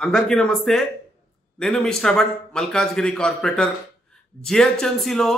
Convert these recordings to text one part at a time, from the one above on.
అందరికీ నమస్తే. నేను మీ శ్రవణ్ మల్కాజ్గిరి కార్పొరేటర్. జిహెచ్ఎంసిలో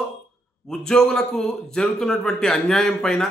ఉద్యోగులకు జరుగుతున్నటువంటి అన్యాయం పైన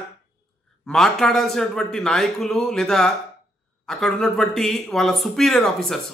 మాట్లాడాల్సినటువంటి నాయకులు లేదా అక్కడ ఉన్నటువంటి వాళ్ళ సుపీరియర్ ఆఫీసర్స్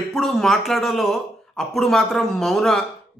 ఎప్పుడు మాట్లాడాలో అప్పుడు మాత్రం మౌన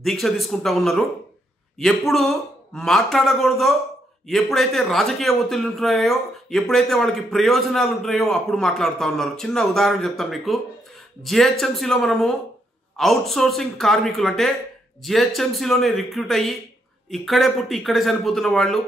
దీక్ష తీసుకుంటా ఉన్నారు. ఎప్పుడు మాట్లాడకూడదో ఎప్పుడైతే రాజకీయ ఒత్తిళ్ళు ఉంటున్నాయో ఎప్పుడైతే వాళ్ళకి ప్రయోజనాలు ఉంటున్నాయో అప్పుడు మాట్లాడుతూ ఉన్నారు. చిన్న ఉదాహరణ చెప్తాను మీకు. జిహెచ్ఎంసీలో మనము అవుట్సోర్సింగ్ కార్మికులు అంటే జిహెచ్ఎంసీలోనే రిక్రూట్ అయ్యి ఇక్కడే పుట్టి ఇక్కడే చనిపోతున్న వాళ్ళు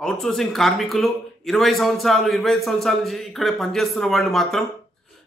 అవుట్సోర్సింగ్ కార్మికులు ఇరవై సంవత్సరాలు ఇరవై ఐదు సంవత్సరాల నుంచి ఇక్కడే పనిచేస్తున్న వాళ్ళు మాత్రం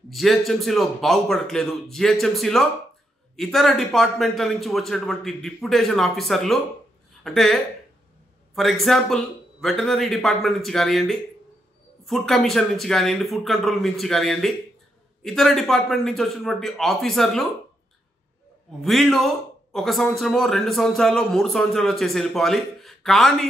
జిహెచ్ఎంసీలో బాగుపడట్లేదు. జిహెచ్ఎంసీలో ఇతర డిపార్ట్మెంట్ల నుంచి వచ్చినటువంటి డిప్యుటేషన్ ఆఫీసర్లు అంటే ఫర్ ఎగ్జాంపుల్ వెటనరీ డిపార్ట్మెంట్ నుంచి కానివ్వండి ఫుడ్ కమిషన్ నుంచి కానివ్వండి ఫుడ్ కంట్రోల్ నుంచి కానివ్వండి ఇతర డిపార్ట్మెంట్ నుంచి వచ్చినటువంటి ఆఫీసర్లు వీళ్ళు ఒక సంవత్సరమో రెండు సంవత్సరాల్లో మూడు సంవత్సరాలు చేసి వెళ్ళిపోవాలి. కానీ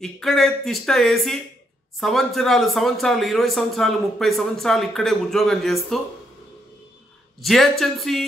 ఇక్కడే తిష్ట వేసి సంవత్సరాలు సంవత్సరాలు ఇరవై సంవత్సరాలు ముప్పై సంవత్సరాలు ఇక్కడే ఉద్యోగం చేస్తూ జిహెచ్ఎంసీ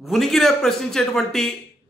ఉనికినే ప్రశ్నించేటువంటి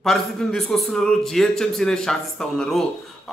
పరిస్థితిని తీసుకొస్తున్నారు. జిహెచ్ఎంసీనే శాసిస్తూ ఉన్నారు.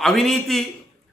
అవినీతి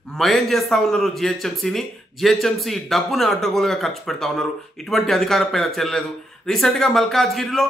మయం చేస్తూ ఉన్నారు జిహెచ్ఎంసీని. జిహెచ్ఎంసీ డబ్బును అడ్డగోలుగా ఖర్చు పెడతా ఉన్నారు. ఇటువంటి అధికారం పైన చెల్లలేదు రీసెంట్గా మల్కాజ్గిరిలో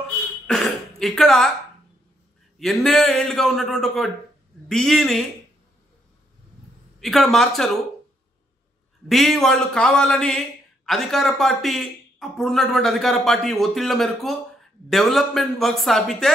ఇక్కడ ఎన్నే ఏళ్ళుగా ఉన్నటువంటి ఒక డిఈని ఇక్కడ మార్చరు. డి వాళ్ళు కావాలని అధికార పార్టీ అప్పుడున్నటువంటి అధికార పార్టీ ఒత్తిళ్ళ మేరకు డెవలప్మెంట్ వర్క్స్ ఆపితే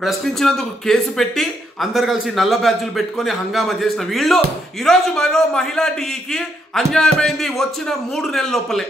ప్రశ్నించినందుకు కేసు పెట్టి అందరు కలిసి నల్ల బ్యాడ్జీలు పెట్టుకొని హంగామా చేసిన వీళ్ళు ఈరోజు మరో మహిళా డీఈకి అన్యాయమైంది వచ్చిన మూడు నెలల లోపలే.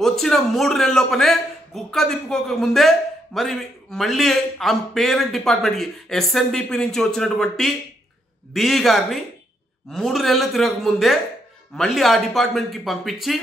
వచ్చిన మూడు నెలల లోపలే గుక్క తిప్పుకోక ముందే మరి మళ్ళీ ఆ పేరెంట్ డిపార్ట్మెంట్కి ఎస్ఎన్డిపి నుంచి వచ్చినటువంటి డిఈ గారిని మూడు నెలలు తిరగక ముందే మళ్ళీ ఆ డిపార్ట్మెంట్కి పంపించి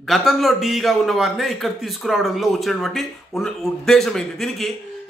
గతంలో డిఈగా ఉన్న వారినే ఇక్కడ తీసుకురావడంలో వచ్చినటువంటి ఉన్న ఉద్దేశమైంది. దీనికి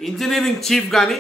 ఇంజనీరింగ్ చీఫ్ కానీ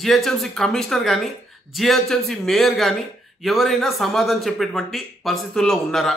జిహెచ్ఎంసీ కమిషనర్ కానీ జిహెచ్ఎంసీ మేయర్ కానీ ఎవరైనా సమాధానం చెప్పేటువంటి పరిస్థితుల్లో ఉన్నారా?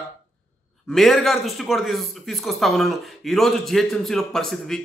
మేయర్ గారి దృష్టి కూడా తీసు తీసుకొస్తా ఉన్నాను. ఈరోజు జిహెచ్ఎంసీలో పరిస్థితి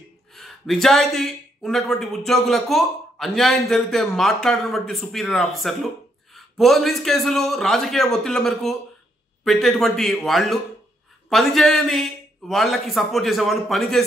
నిజాయితీ ఉన్నటువంటి ఉద్యోగులకు అన్యాయం జరిగితే మాట్లాడినటువంటి సుపీరియర్ ఆఫీసర్లు పోలీస్ కేసులు రాజకీయ ఒత్తిళ్ళ మేరకు పెట్టేటువంటి వాళ్ళు పనిచేయని వాళ్ళకి సపోర్ట్ చేసే వాళ్ళు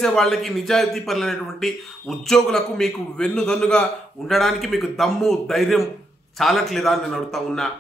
వాళ్ళకి నిజాయితీ పరులైనటువంటి ఉద్యోగులకు మీకు వెన్నుదన్నుగా ఉండడానికి మీకు దమ్ము ధైర్యం చాలట్లేదా అని నేను అడుగుతా ఉన్నా.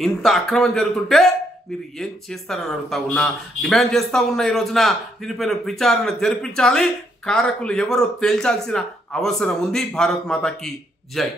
ఇంత అక్రమం జరుగుతుంటే మీరు ఏం చేస్తారని అడుగుతా ఉన్నా. డిమాండ్ చేస్తూ ఉన్న ఈ రోజున. దీనిపైన విచారణ జరిపించాలి. కారకులు ఎవరో తేల్చాల్సిన అవసరం ఉంది. భారత్ మాతాకి జై.